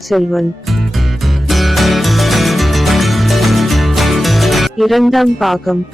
பொன்னியின் செல்வன். இரண்டாம் பாகம்.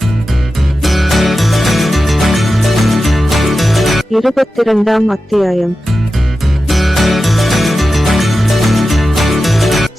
இருபத்திரண்டாம் அத்தியாயம்.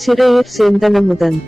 சிறையர் சேந்தனமுதன்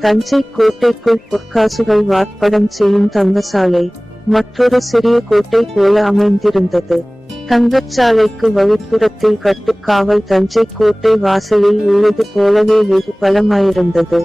தஞ்சை கோட்டைக்குள் பொற்காசுகள் வார்ப்படம் செய்யும் தங்கசாலை. மற்றொரு சிறிய கோட்டை போல அமைந்திருந்தது. தங்கச்சாலைக்கு வழிப்புறத்தில் கட்டுக்காவல் தஞ்சை கோட்டை வாசலில் உள்ளது போலவே வெகு பலமாயிருந்தது.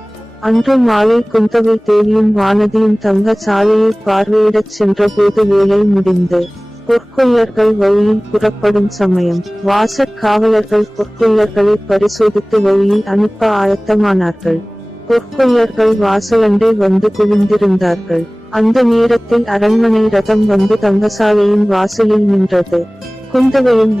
அன்று மாலை குந்தவை தேவியும் வானதியும் தங்க சாலையை பார்வையிடச் சென்றபோது வேலை முடிந்து பொற்கொள்ளர்கள் வழியில் புறப்படும் சமயம் வாசற் காவலர்கள் பொற்கொள்ளர்களை பரிசோதித்து வழியில் அனுப்ப ஆயத்தமானார்கள். பொற்கொள்ளர்கள் வாசலண்டை வந்து குவிந்திருந்தார்கள். அந்த நேரத்தில் அரண்மனை ரதம் வந்து தங்கசாலையின் வாசலில் நின்றது. குந்தவையும்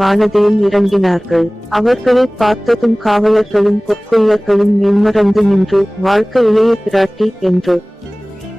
வானதியும் இறங்கினார்கள். அவர்களை பார்த்ததும் காவலர்களும் பொற்கொள்ளர்களும் நிம்மறந்து நின்று வாழ்க்கை இளைய பிராட்டி என்று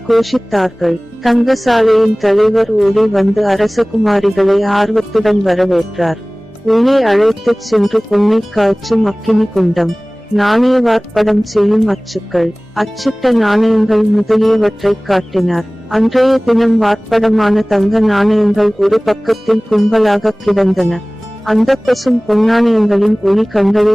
கோஷித்தார்கள். தங்கசாலையின் தலைவர் ஓடி வந்து அரசகுமாரிகளை ஆர்வத்துடன் வரவேற்றார். உள்ளே அழைத்துச் சென்று பொன்னை காய்ச்சும் அக்கினி குண்டம். நாணய வார்ப்படம் செய்யும் அச்சுக்கள். அச்சிட்ட நாணயங்கள் முதலியவற்றை காட்டினார். அன்றைய தினம் வார்ப்படமான தங்க நாணயங்கள் ஒரு பக்கத்தில் கும்பலாக கிடந்தன. அந்த பசும் பொன்னாணயங்களின் ஒளி கண்களை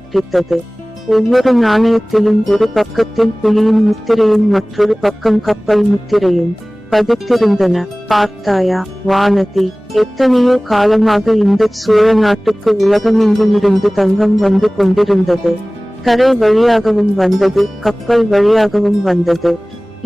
பிடித்தது. ஒவ்வொரு நாணயத்திலும் ஒரு பக்கத்தில் புலியின் முத்திரையும் மற்றொரு பக்கம் கப்பல் முத்திரையும் பதித்திருந்தன. பார்த்தாயா வானதி எத்தனையோ காலமாக இந்த சோழ நாட்டுக்கு உலகமெங்கும் இருந்து தங்கம் வந்து கொண்டிருந்தது. கரை வழியாகவும் வந்தது கப்பல் வழியாகவும் வந்தது.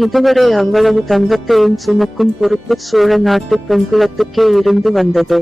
இதுவரை அவ்வளவு தங்கத்தையும் சுமக்கும் பொறுப்பு சோழ நாட்டு பெண்குலத்துக்கே இருந்து வந்தது.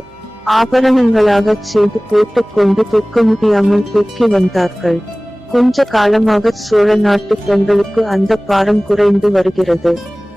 ஆபரணங்களாகச் செய்து போட்டுக்கொண்டு தூக்க முடியாமல் தூக்கி வந்தார்கள். கொஞ்ச காலமாக சோழ நாட்டு பெண்களுக்கு அந்த பாரம் குறைந்து வருகிறது.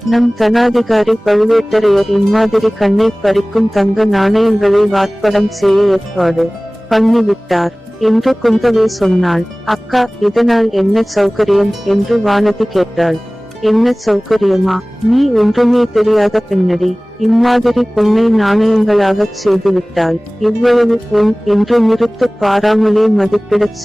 நம் தனாதிகாரி பழுவேட்டரையர் இம்மாதிரி கண்ணை பறிக்கும் தங்க நாணயங்களை வாற்படம் செய்ய ஏற்பாடு பண்ணிவிட்டார் என்று குந்தவை சொன்னாள். அக்கா இதனால் என்ன சௌகரியம்? என்று வானதி கேட்டாள். என்ன சௌகரியமா? நீ ஒன்றுமே தெரியாத பெண்ணடி இம்மாதிரி பொன்னை நாணயங்களாகச் செய்துவிட்டால் இவ்வளவு பொன் என்று நிறுத்து பாராமலே மதிப்பிடச்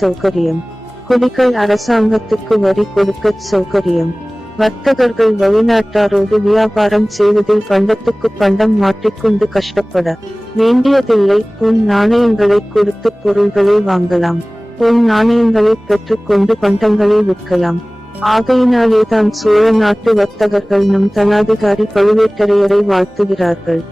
சௌகரியம். குடிகள் அரசாங்கத்துக்கு வரி கொடுக்கச் சௌகரியம். வர்த்தகர்கள் வெளிநாட்டாரோடு வியாபாரம் செய்வதில் பண்டத்துக்கு பண்டம் மாட்டிக்கொண்டு கஷ்டப்பட வேண்டியதில்லை. பொன் நாணயங்களை கொடுத்து பொருள்களை வாங்கலாம். பொன் நாணயங்களை பெற்றுக்கொண்டு பண்டங்களை விற்கலாம். ஆகையினாலேதான் சோழ நாட்டு வர்த்தகர்கள் நம் தனாதிகாரி பழுவேட்டரையரை வாழ்த்துகிறார்கள்.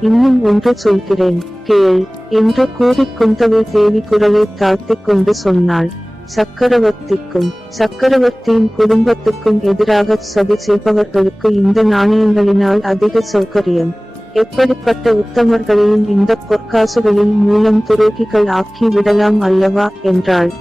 இன்னும் ஒன்று சொல்கிறேன் கேள் என்று கூறி குந்தவை தேவி குரலை தாழ்த்திக் கொண்டு சொன்னாள். சக்கரவர்த்திக்கும் சக்கரவர்த்தியின் குடும்பத்துக்கும் எதிராக சதி செய்பவர்களுக்கு இந்த நாணயங்களினால் அதிக சௌகரியம். எப்படிப்பட்ட உத்தமர்களையும் இந்த பொற்காசுகளின் மூலம் துரோகிகள் ஆக்கி விடலாம் அல்லவா என்றாள்.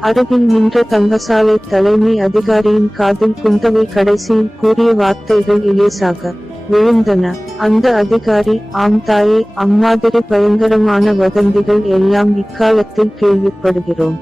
அருகில் நின்ற தங்கசாலை தலைமை அதிகாரியின் காதில் குந்தவை கடைசியில் கூறிய வார்த்தைகள் இலேசாக விழுந்தன. அந்த அதிகாரி ஆம் தாயே அம்மாதிரி பயங்கரமான வதந்திகள் எல்லாம் இக்காலத்தில் கேள்விப்படுகிறோம்.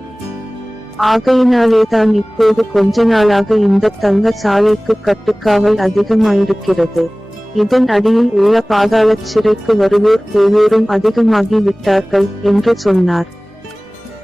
ஆகையினாலேதான் இப்போது கொஞ்ச நாளாக இந்த தங்க சாலைக்கு கட்டுக்காவல் அதிகமாயிருக்கிறது. இதன் அடியில் உள்ள பாதாளச் சிறைக்கு வருவோர் ஒவ்வொரும் அதிகமாகி விட்டார்கள் என்று சொன்னார்.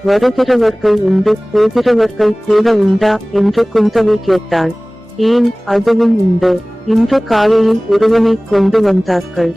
வருகிறவர்கள் உண்டு போகிறவர்கள் கூட உண்டா என்று குந்தவை கேட்டாள். ஏன் அதுவும் உண்டு. இன்று காலையில் ஒருவனை கொண்டு வந்தார்கள்.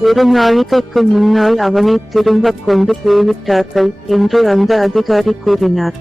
ஒரு நாழிகைக்கு முன்னால் அவனை திரும்ப கொண்டு போய்விட்டார்கள் என்று அந்த அதிகாரி கூறினார்.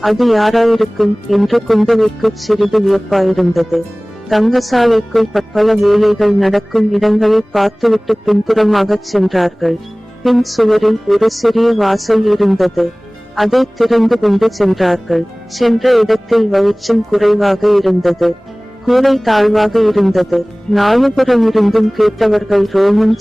அது யாராயிருக்கும் என்று குந்தவைக்கு சிறிது வியப்பாயிருந்தது. தங்கசாலைக்குள் பற்பல வேலைகள் நடக்கும் இடங்களை பார்த்துவிட்டு பின்புறமாகச் சென்றார்கள். பின் சுவரில் ஒரு சிறிய வாசல் இருந்தது. அதை திறந்து கொண்டு சென்றார்கள். சென்ற இடத்தில் வெளிச்சம் குறைவாக இருந்தது. கூரை தாழ்வாக இருந்தது. நாலுபுறமிருந்தும் கேட்டவர்கள் ரோமன்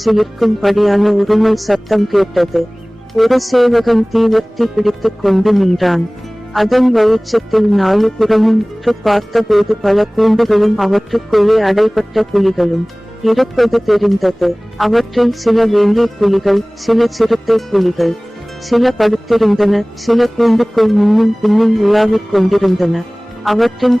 சிலிர்க்கும்படியான உருமல் சத்தம் கேட்டது. ஒரு சேவகன் தீவர்த்தி பிடித்துக் கொண்டு நின்றான். அதன் வெளிச்சத்தில் நாலு புறமும் உற்று பார்த்தபோது பல கூண்டுகளும் அவற்றுக்குள்ளே அடைபட்ட புலிகளும். இருப்பது தெரிந்தது. அவற்றில் சில வேங்கை புலிகள் சில சிறுத்தை புலிகள். சில படுத்திருந்தன சில கூண்டுக்குள் முன்னும் பின்னும் உலாவிக் கொண்டிருந்தன. அவற்றின்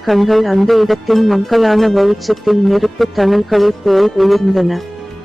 கண்கள் அந்த இடத்தில் மங்கலான வெளிச்சத்தில் நெருப்பு தணல்களைப் போல் ஒளிர்ந்தன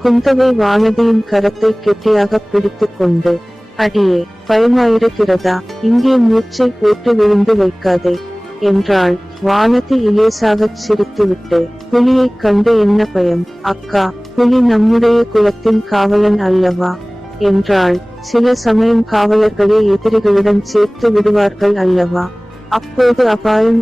குந்தவை வானதியின் கரத்தை கெட்டியாக பிடித்துக் கொண்டு அடியே பயமாயிருக்கிறதா? இங்கே மூச்சை போட்டு விழுந்து வைக்காதே. என்றாள். வானதி இலேசாகச் சிரித்துவிட்டு புலியைக் கண்டு என்ன பயம்? அக்கா புலி நம்முடைய குலத்தின் காவலன் அல்லவா? என்றாள். சில சமயம் காவலர்களை எதிரிகளுடன் சேர்த்து விடுவார்கள் அல்லவா? அப்போது அபாயம்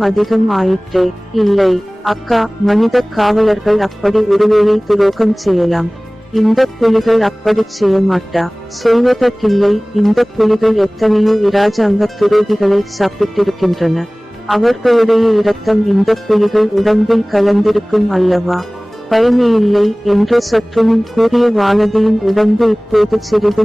அதிகம் ஆயிற்றே. இல்லை அக்கா மனித காவலர்கள் அப்படி ஒருவேளை துரோகம் செய்யலாம். இந்த புலிகள் அப்படி செய்ய மாட்டா சொல்வதற்கில்லை இந்த புலிகள் எத்தனையோ இராஜாங்க துரோகிகளை சாப்பிட்டிருக்கின்றன. அவர்களுடைய இரத்தம் இந்த புலிகள் உடம்பில் கலந்திருக்கும் அல்லவா? பயமே இல்லை என்று சற்றுமுன் கூறிய வானதியின் உடம்பு இப்போது சிறிது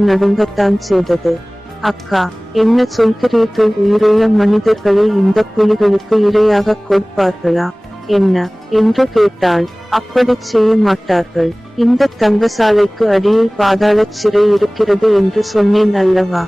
நடுங்கத்தான் செய்தது. அக்கா என்ன சொல்கிறீர்கள்? உயிருள்ள மனிதர்களை இந்த புலிகளுக்கு இரையாக கொடுப்பார்களா? என்ன? என்று கேட்டாள். அப்படி செய்ய மாட்டார்கள். இந்த தங்கசாலைக்கு அடியில் பாதாளச் சிறை இருக்கிறது என்று சொன்னேன் அல்லவா?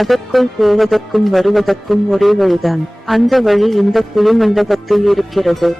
அதற்குள் போவதற்கும் வருவதற்கும் ஒரே வழிதான். அந்த வழி இந்த புலி மண்டபத்தில் இருக்கிறது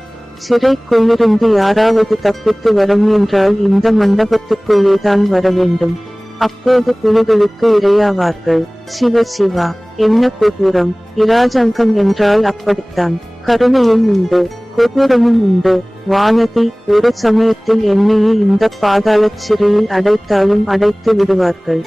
சிறைக்குள்ளிருந்து யாராவது தப்பித்து வர முயன்றால் இந்த மண்டபத்துக்குள்ளேதான் வர வேண்டும். அப்போது புலிகளுக்கு இரையாவார்கள். சிவ சிவா என்ன கொடூரம்? இராஜாங்கம் என்றால் அப்படித்தான். கருணையும் உண்டு கொடூரமும் உண்டு. வானதி ஒரு சமயத்தில் என்னையே இந்த பாதாளச் சிறையில் அடைத்தாலும் அடைத்து விடுவார்கள்.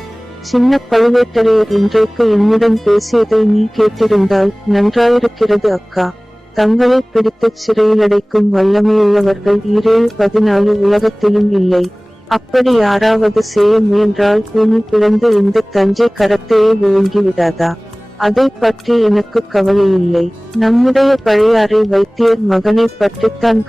சின்ன பழுவேட்டரையர் இன்றைக்கு என்னுடன் பேசியதை நீ கேட்டிருந்தால் நன்றாயிருக்கிறது அக்கா. தங்களை பிடித்துச் சிறையில் அடைக்கும் வல்லமையுள்ளவர்கள் ஈரேழு பதினாலு உலகத்திலும் இல்லை. அப்படி யாராவது செய்ய முயன்றால் பூமி பிறந்து இந்த தஞ்சை கரத்தையே விழுங்கி விடாதா? அதை பற்றி எனக்கு கவலை இல்லை. நம்முடைய பழையாறை வைத்தியர் மகனை பற்றித்தான்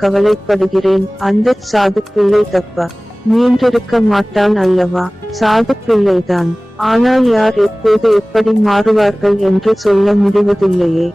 கவலைப்படுகிறேன். அந்த சாது பிள்ளை தப்பா? மீண்டிருக்க மாட்டான் அல்லவா? சாது பிள்ளைதான் ஆனால் யார் எப்போது எப்படி மாறுவார்கள் என்று சொல்ல முடிவதில்லையே.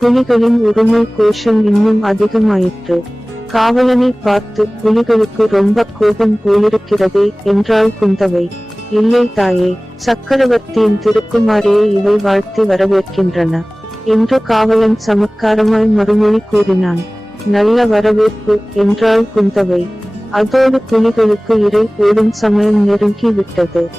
புலிகளின் உரிமை கோஷம் இன்னும் அதிகமாயிற்று. காவலனை பார்த்து புலிகளுக்கு ரொம்ப கோபம் போலிருக்கிறதே என்றாள் குந்தவை. இல்லை தாயே சக்கரவர்த்தியின் திருக்குமாரியை இவை வாழ்த்தி வரவேற்கின்றன என்று காவலன் சமக்காரமாய் மறுமொழி கூறினான். நல்ல வரவேற்பு என்றாள் குந்தவை. அதோடு புலிகளுக்கு இறை போடும் சமயம் நெருங்கி விட்டது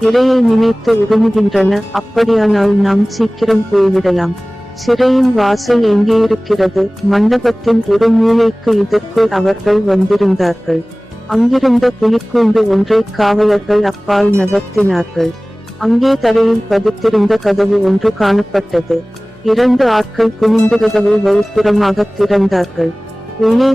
இரையை நினைத்து உருமுகின்றன அப்படியானால் நாம் சீக்கிரம் போய்விடலாம். சிறையின் வாசல் எங்கே இருக்கிறது? மண்டபத்தின் ஒரு மூலைக்கு இதற்குள் அவர்கள் வந்திருந்தார்கள். அங்கிருந்த புலிக்கூண்டு ஒன்றை காவலர்கள் அப்பால் நகர்த்தினார்கள். அங்கே தரையில் பதித்திருந்த கதவு ஒன்று காணப்பட்டது. இரண்டு ஆட்கள் குனிந்து கதவை வலுப்புறமாக திறந்தார்கள். உள்ளே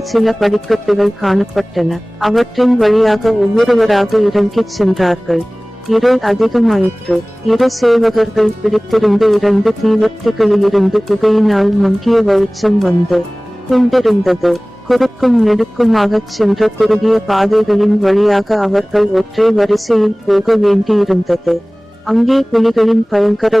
சில படிக்கட்டுகள் காணப்பட்டன. அவற்றின் வழியாக ஒவ்வொருவராக இறங்கிச் சென்றார்கள். இருள் அதிகமாயிற்று. இரு சேவகர்கள் பிடித்திருந்த இரண்டு தீவர்த்திகளிலிருந்து புகையினால் மங்கிய வெளிச்சம் வந்து கொண்டிருந்தது. குறுக்கும் நெடுக்குமாகச் சென்ற குறுகிய பாதைகளின் வழியாக அவர்கள் ஒற்றை வரிசையில் போக வேண்டியிருந்தது. அங்கே புலிகளின் பயங்கர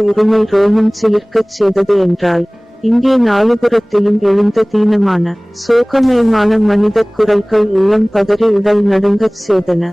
உருமல் ரோமம் சிலிர்க்கச் செய்தது என்றால் இங்கே நாலுபுறத்திலும் எழுந்த தீனமான சோகமயமான மனித குரல்கள் உள்ளம் பதறி உடல் நடுங்கச் செய்தன.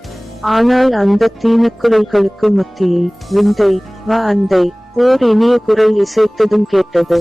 ஆனால் அந்த தீனக்குரல்களுக்கு மத்தியில் விந்தை வ அந்தை ஓர் இனிய குரல் இசைத்ததும் கேட்டது.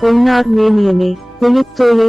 பொன்னார் மேனியனே புலித்தோலை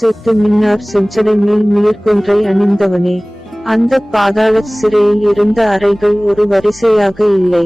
சேர்த்து மின்னார் செஞ்சடை மேல் மிளிர்கொன்றை அணிந்தவனே. அந்த பாதாள சிறையில் இருந்த அறைகள் ஒரு வரிசையாக இல்லை.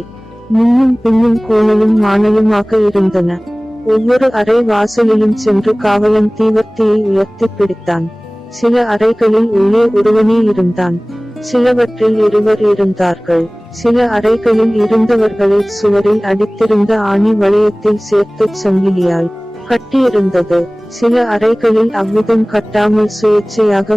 முன்னும் பின்னும் கோணலும் மாணலுமாக இருந்தன. ஒவ்வொரு அறை வாசலிலும் சென்று காவலன் தீவர்த்தியை உயர்த்தி பிடித்தான். சில அறைகளில் உள்ளே ஒருவனே இருந்தான். சிலவற்றில் இருவர் இருந்தார்கள். சில அறைகளில் இருந்தவர்களை சுவரில் அடித்திருந்த ஆணி வளையத்தில் சேர்த்து சங்கிலியால் கட்டியிருந்தது. சில அறைகளில் அவ்விதம் கட்டாமல் சுயேட்சையாக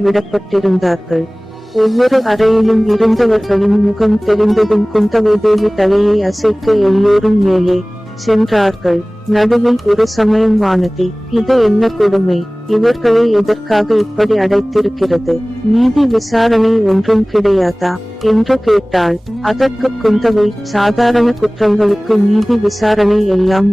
விடப்பட்டிருந்தார்கள். ஒவ்வொரு அறையிலும் இருந்தவர்களின் முகம் தெரிந்ததும் குந்தவை தேவி தலையை அசைக்க எல்லோரும் மேலே சென்றார்கள். நடுவில் ஒரு சமயம் வானதி இது என்ன கொடுமை? இவர்களை எதற்காக இப்படி அடைத்திருக்கிறது? நீதி விசாரணை ஒன்றும் கிடையாதா? என்று கேட்டாள். அதற்கு குந்தவை சாதாரண குற்றங்களுக்கு நீதி விசாரணை எல்லாம்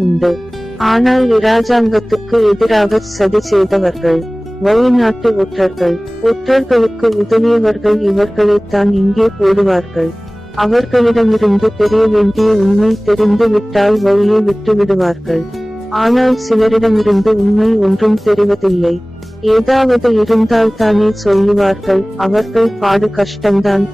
உண்டு. ஆனால் இராஜாங்கத்துக்கு எதிராக சதி செய்தவர்கள் வெளிநாட்டு ஒற்றர்கள் ஒற்றர்களுக்கு உதவியவர்கள் இவர்களைத்தான் இங்கே போடுவார்கள். அவர்களிடமிருந்து தெரிய வேண்டிய உண்மை தெரிந்து விட்டால் வழியை விட்டு விடுவார்கள். ஆனால் சிலரிடமிருந்து உண்மை ஒன்றும் தெரிவதில்லை. ஏதாவது இருந்தால் தானே சொல்லுவார்கள் அவர்கள் பாடு கஷ்டம்தான்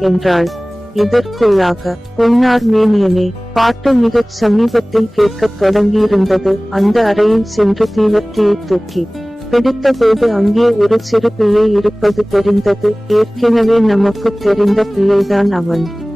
என்றாள். இதற்குள்ளாக பொன்னார் மேனியனே பாட்டு மிகச் சமீபத்தில் கேட்கத் தொடங்கியிருந்தது அந்த அறையில் சென்று தீவர்த்தியை தூக்கி. பிடித்தபோது அங்கே ஒரு சிறு பிள்ளை இருப்பது தெரிந்தது ஏற்கனவே நமக்கு தெரிந்த பிள்ளைதான் அவன்.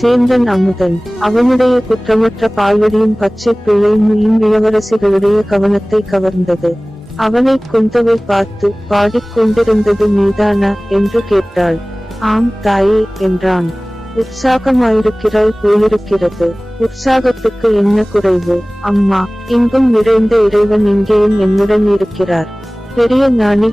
சேந்தன் அமுதன் அவனுடைய குற்றமற்ற பால்வடியும் பச்சை பிள்ளை மீன் இளவரசிகளுடைய கவனத்தை கவர்ந்தது. அவனை குந்தவை பார்த்து பாடிக்கொண்டிருந்தது நீதானா? என்று கேட்டாள். ஆம் தாயே என்றான். உற்சாகமாயிருக்கிறாய் போலிருக்கிறது. உற்சாகத்துக்கு என்ன குறைவு? அம்மா இங்கும் நிறைந்த இறைவன் இங்கேயும் என்னுடன் இருக்கிறார். பெரிய ஞானி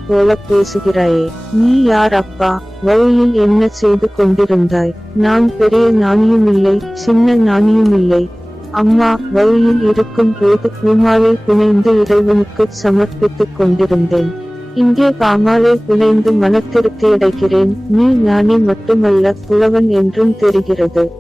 போல பேசுகிறாயே. நீ யார் அப்பா? வழியில் என்ன செய்து கொண்டிருந்தாய்? நான் பெரிய ஞானியும் இல்லை சின்ன ஞானியும் இல்லை. அம்மா வழியில் இருக்கும் போது பூமாலை புனைந்து இறைவனுக்கு சமர்ப்பித்துக் கொண்டிருந்தேன். இங்கே பாமாலை புனைந்து மனத்திருப்தி அடைகிறேன். நீ ஞானி மட்டுமல்ல புலவன் என்றும் தெரிகிறது.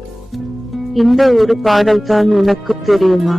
இந்த ஒரு பாடல்தான் உனக்கு தெரியுமா?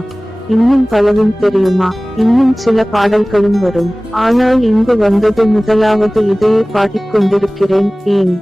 இன்னும் பலவும் தெரியுமா? இன்னும் சில பாடல்களும் வரும். ஆனால் இங்கு வந்தது முதலாவது இதையே பாடிக்கொண்டிருக்கிறேன் ஏன்?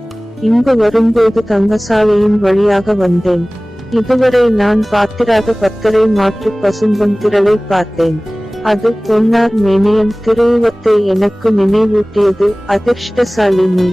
இங்கு வரும்போது தங்கசாலையின் வழியாக வந்தேன். இதுவரை நான் பார்த்திராத பத்தரை மாற்று பசும்பன் திரளை பார்த்தேன். அது பொன்னார் மேனியன் திருவுவத்தை எனக்கு நினைவூட்டியது அதிர்ஷ்டசாலி நீ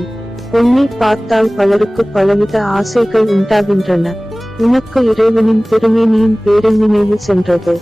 பொன்னை பார்த்தால் பலருக்கு பலவித ஆசைகள் உண்டாகின்றன. உனக்கு இறைவனின் திருமேனியின் பேரில் நினைவு சென்றது.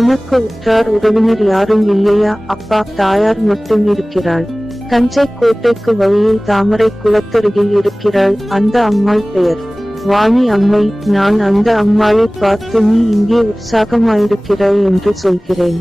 உனக்கு உற்றார் உறவினர் யாரும் இல்லையா? அப்பா தாயார் மட்டும் இருக்கிறாள். தஞ்சை கோட்டைக்கு வழியில் தாமரை குளத்தருகில் இருக்கிறாள் அந்த அம்மாள் பெயர். வாணி அம்மை நான் அந்த அம்மாளை பார்த்து நீ இங்கே உற்சாகமாயிருக்கிறாய் என்று சொல்கிறேன்.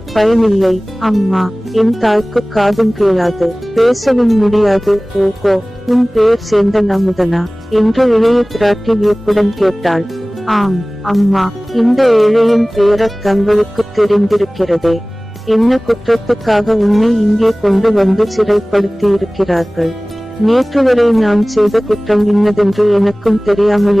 பயனில்லை அம்மா என் தாய்க்கு காதும் கேளாது. பேசவும் முடியாது ஓகோ உன் பெயர் சேர்ந்த நமுதனா என்று இளைய பிராட்டி வியப்புடன் கேட்டாள். ஆம் அம்மா இந்த ஏழையின் பெயரத் தங்களுக்கு தெரிந்திருக்கிறதே. என்ன குற்றத்துக்காக உன்னை இங்கே கொண்டு வந்து சிறைப்படுத்தி இருக்கிறார்கள் நேற்று வரை நாம் செய்த குற்றம் இன்னதென்று எனக்கும் தெரியாமல்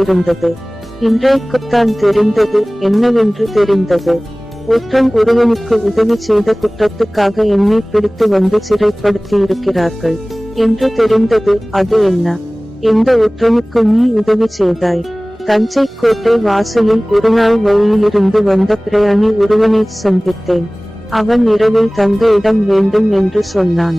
இருந்தது. இன்றைக்குத்தான் தெரிந்தது என்னவென்று தெரிந்தது. ஒற்றன் ஒருவனுக்கு உதவி செய்த குற்றத்துக்காக என்னை பிடித்து வந்து சிறைப்படுத்தி இருக்கிறார்கள் என்று தெரிந்தது அது என்ன? எந்த ஒற்றனுக்கு நீ உதவி செய்தாய்? தஞ்சை கோட்டை வாசலில் ஒரு நாள் வழியிலிருந்து வந்த பிரயாணி ஒருவனை சந்தித்தேன். அவன் இரவில் தங்க இடம் வேண்டும் என்று சொன்னான்.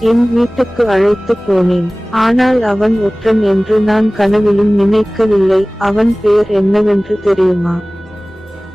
என் வீட்டுக்கு அழைத்து போனேன். ஆனால் அவன் ஒற்றன் என்று நான் கனவிலும் நினைக்கவில்லை. அவன் பெயர் என்னவென்று தெரியுமா?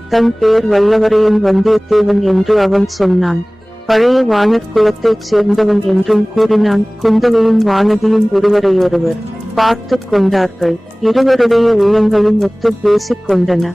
தன் பெயர் வல்லவரையன் வந்தியத்தேவன் என்று அவன் சொன்னான். பழைய வானர் குலத்தைச் சேர்ந்தவன் என்றும் கூறினான். குந்தவையும் வானதியும் ஒருவரையொருவர். பார்த்து கொண்டார்கள். இருவருடைய உள்ளங்களும் ஒத்து பேசிக் கொண்டன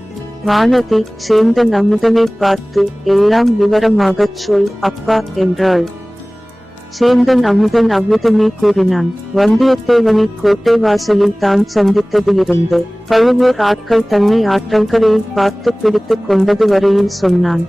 வானதி சேந்தன் அமுதனை பார்த்து எல்லாம் விவரமாகச் சொல் அப்பா என்றாள். சேந்தன் அமுதன் அவ்விதமே கூறினான். வந்தியத்தேவனை கோட்டை வாசலில் தான் சந்தித்ததிலிருந்து பழுவூர் ஆட்கள் தன்னை ஆற்றங்கரையில் பார்த்து பிடித்துக் கொண்டது வரையில் சொன்னான்.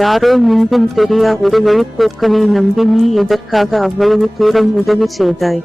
யாரோ முன்பும் தெரியா ஒரு வழிப்போக்கனை நம்பி நீ எதற்காக அவ்வளவு தூரம் உதவி செய்தாய்?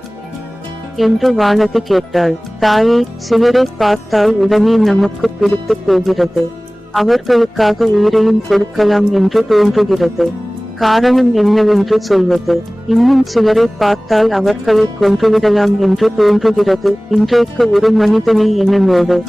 என்று வானதி கேட்டாள். தாயே சிலரை பார்த்தால் உடனே நமக்கு பிடித்து போகிறது. அவர்களுக்காக உயிரையும் கொடுக்கலாம் என்று தோன்றுகிறது. காரணம் என்னவென்று சொல்வது. இன்னும் சிலரை பார்த்தால் அவர்களை கொன்றுவிடலாம் என்று தோன்றுகிறது. இன்றைக்கு ஒரு மனிதனை என்னோடு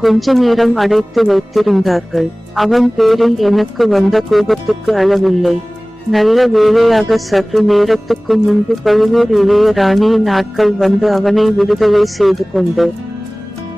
கொஞ்ச நேரம் அடைத்து வைத்திருந்தார்கள். அவன் பேரில் எனக்கு வந்த கோபத்துக்கு அளவில்லை. நல்ல வேளையாக சற்று நேரத்துக்கு முன்பு பழுவூர் இளைய ராணியின் ஆட்கள் வந்து அவனை விடுதலை செய்து கொண்டு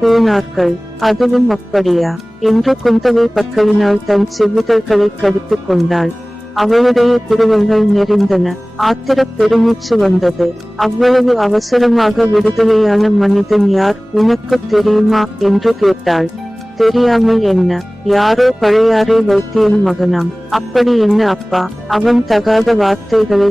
போனார்கள். அதுவும் அப்படியா என்று குந்தவை பக்களினால் தன் செவ்விதழ்களை கடித்துக் கொண்டாள். அவளுடைய புருவங்கள் நெறிந்தன ஆத்திரப் பெருமூச்சு வந்தது. அவ்வளவு அவசரமாக விடுதலையான மனிதன் யார்? உனக்கு தெரியுமா என்று கேட்டாள். தெரியாமல் என்ன? யாரோ பழையாறை வைத்தியன் மகனாம். அப்படி என்ன அப்பா? அவன் தகாத வார்த்தைகளை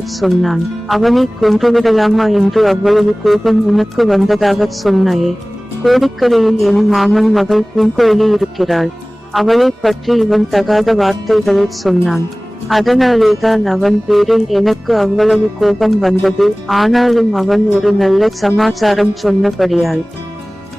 சொன்னான். அவனை கொன்றுவிடலாமா என்று அவ்வளவு கோபம் உனக்கு வந்ததாக சொன்னாயே. கோடிக்கரையில் என் மாமன் மகள் பூங்குழலி இருக்கிறாள். அவளை பற்றி இவன் தகாத வார்த்தைகளை சொன்னான். அதனாலேதான் அவன் பேரில் எனக்கு அவ்வளவு கோபம் வந்தது. ஆனாலும் அவன் ஒரு நல்ல சமாச்சாரம் சொன்னபடியால்.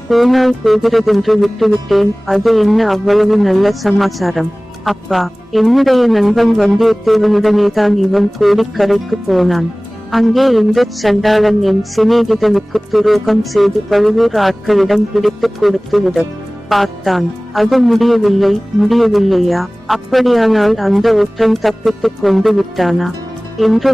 போனால் போகிறதென்று விட்டுவிட்டேன் அது என்ன அவ்வளவு நல்ல சமாச்சாரம். அப்பா என்னுடைய நண்பன் வந்தியத்தேவனுடனே தான் இவன் கோடிக்கரைக்கு போனான். அங்கே இந்த சண்டாளன் என் சிநேகிதனுக்கு துரோகம் செய்து பழுவூர் ஆட்களிடம் பிடித்துக் கொடுத்து விட பார்த்தான். அது முடியவில்லை முடியவில்லையா? அப்படியானால் அந்த ஒற்றன் தப்பித்துக் கொண்டு விட்டானா? என்று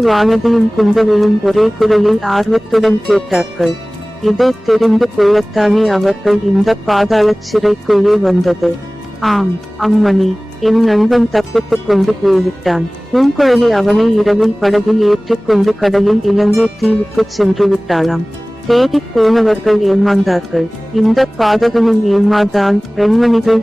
வானதியும் குந்தவையும் ஒரே குரலில் ஆர்வத்துடன் கேட்டார்கள். இதை தெரிந்து கொள்ளத்தானே அவர்கள் இந்த பாதாளச் சிறைக்குள்ளே வந்தது. ஆம் அம்மணி என் நண்பன் தப்பித்துக் கொண்டு போய்விட்டான். பூங்குழலி அவனை இரவில் படகில் ஏற்றிக்கொண்டு கடலில் இலங்கை தீவுக்குச் சென்று விட்டாளாம். தேடிப் போனவர்கள் ஏமாந்தார்கள். இந்த பாதகனும் ஏமாதான் பெண்மணிகள்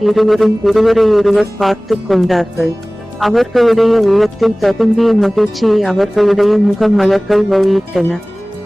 இருவரும் ஒருவரையொருவர் பார்த்து கொண்டார்கள். அவர்களுடைய உள்ளத்தில் ததும்பிய மகிழ்ச்சியை அவர்களுடைய முக மலர்கள் வெளியிட்டன.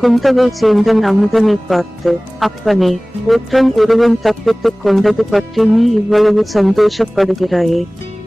குந்தவை சேந்தன் அமுதனை பார்த்து அப்பனே ஒற்றன் ஒருவன் தப்பித்துக் கொண்டது பற்றி நீ இவ்வளவு சந்தோஷப்படுகிறாயே.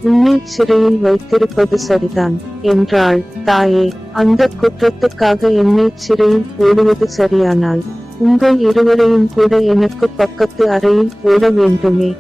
உன்னை சிறையில் வைத்திருப்பது சரிதான் என்றாள். தாயே அந்த குற்றத்துக்காக என்னை சிறையில் போடுவது சரியானால் உங்கள் இருவரையும் கூட எனக்கு பக்கத்து அறையில் போட வேண்டுமே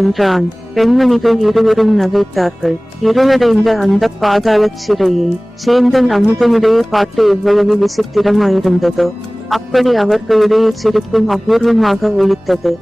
என்றான். பெண்மணிகள் இருவரும் நகைத்தார்கள். இருளடைந்த அந்த பாதாளச் சிறையில் சேந்தன் அமுதனுடைய பாட்டு எவ்வளவு விசித்திரமாயிருந்ததோ அப்படி அவர்களுடைய சிரிப்பும் அபூர்வமாக ஒலித்தது.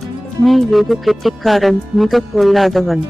நீ வெகு கெட்டிக்காரன் மிக பொல்லாதவன்.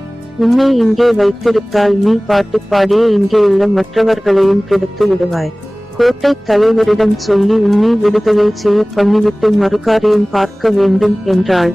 உன்னை இங்கே வைத்திருத்தால் நீ பாட்டு இங்கே இங்கேயுள்ள மற்றவர்களையும் கெடுத்து விடுவாய். கோட்டை தலைவரிடம் சொல்லி உன்னை விடுதலை செய்ய பண்ணிவிட்டு மறுகாரியம் பார்க்க வேண்டும் என்றாள்.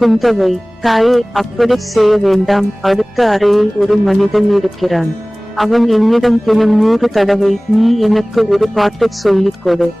குந்தவை தாயே அப்படி செய்ய வேண்டாம். அடுத்த அறையில் ஒரு மனிதன் இருக்கிறான். அவன் என்னிடம் தினம் நூறு தடவை நீ எனக்கு ஒரு பாட்டு சொல்லிக் கொடு.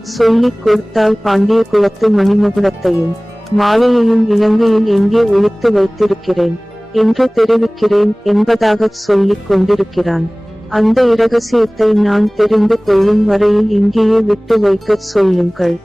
சொல்லிக் கொடுத்தால் பாண்டிய குலத்து மணிமகுடத்தையும் மாலையையும் இலங்கையில் எங்கே ஒழித்து வைத்திருக்கிறேன்? என்று தெரிவிக்கிறேன் என்பதாகச் சொல்லிக் கொண்டிருக்கிறான். அந்த இரகசியத்தை நான் தெரிந்து கொள்ளும் வரையில் இங்கேயே விட்டு வைக்கச் சொல்லுங்கள்.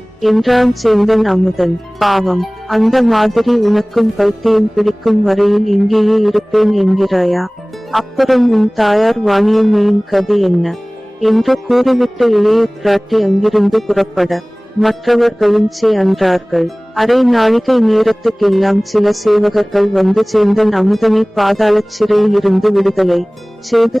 என்றான் சேந்தன் அமுதன். பாவம் அந்த மாதிரி உனக்கும் பைத்தியம் பிடிக்கும் வரையில் இங்கேயே இருப்பேன் என்கிறாயா? அப்புறம் உன் தாயார் வாணியம்மையின் கதி என்ன என்று கூறிவிட்டு இளைய பிராட்டி அங்கிருந்து புறப்பட. மற்றவர்களும் சே அன்றார்கள். அரை நாழிகை நேரத்துக்கெல்லாம் சில சேவகர்கள் வந்து சேந்தன் அமுதனை பாதாளச் சிறையில் இருந்து விடுதலை செய்து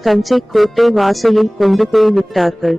தஞ்சை கோட்டை வாசலில் கொண்டு போய் விட்டார்கள்